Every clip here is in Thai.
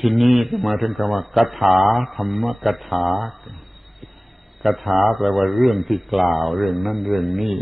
ที่นี่ก็มาถึงคำว่ากถาธรรมกถากถาแปลว่าเรื่องที่กล่าว เรื่องนั้นเรื่องนี้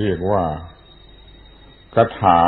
เรียกว่ากถา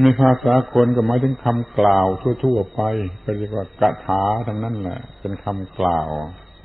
ในภาษาคนก็หมายถึงคำกล่าวทั่วๆไป ก็เรียกว่ากถาทั้งนั้นแหละ เป็นคำกล่าว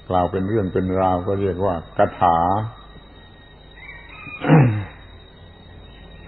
กล่าวเป็นเรื่องเป็นราว ก็เรียกว่ากถา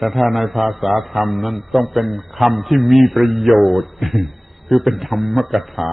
แต่ถ้าในภาษาธรรมนั้นต้องเป็นคำที่มีประโยชน์ คือเป็นธรรมกถา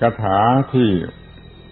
กถาที่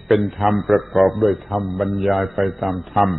เป็นธรรมประกอบด้วยธรรมบรรยายไปตามธรรม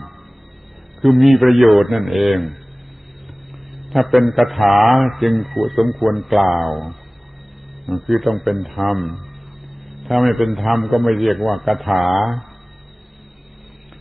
คือมีประโยชน์นั่นเอง ถ้าเป็นคาถาจึงควรสมควรกล่าว คือต้องเป็นธรรม ถ้าไม่เป็นธรรมก็ไม่เรียกว่าคาถา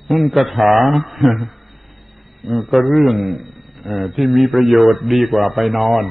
นั่นคาถาก็เรื่อง ที่มีประโยชน์ดีกว่าไปนอน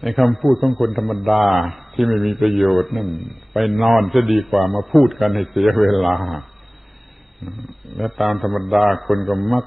ในคำพูดของคนธรรมดาที่ไม่มีประโยชน์นั่นไปนอนจะดีกว่ามาพูดกันให้เสียเวลา และตามธรรมดาคนก็มัก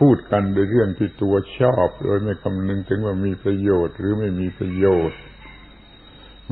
พูดกันโดยเรื่องที่ตัวชอบ โดยไม่คำนึงถึงว่ามีประโยชน์หรือไม่มีประโยชน์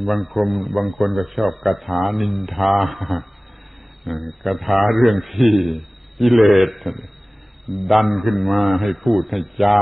บางคนบางคนก็ชอบกถานินทากถาเรื่องที่กิเลส ดันขึ้นมาให้พูดให้จ้า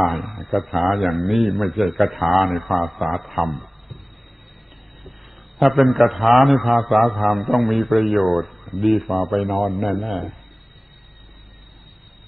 คาถาอย่างนี้ไม่ใช่คาถาในภาษาธรรม ถ้าเป็นคาถาในภาษาธรรมต้องมีประโยชน์ ดีกว่าไปนอนแน่ๆ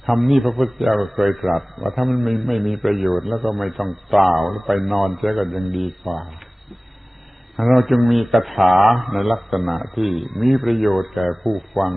คำนี้พระพุทธเจ้าก็เคยตรัส ว่าถ้ามันไม่ไม่มีประโยชน์แล้วก็ไม่ต้องกล่าวแล้วไปนอนเสียก็ยังดีกว่าเราจึงมีคาถาในลักษณะที่มีประโยชน์แก่ผู้ฟัง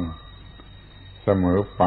เสมอไป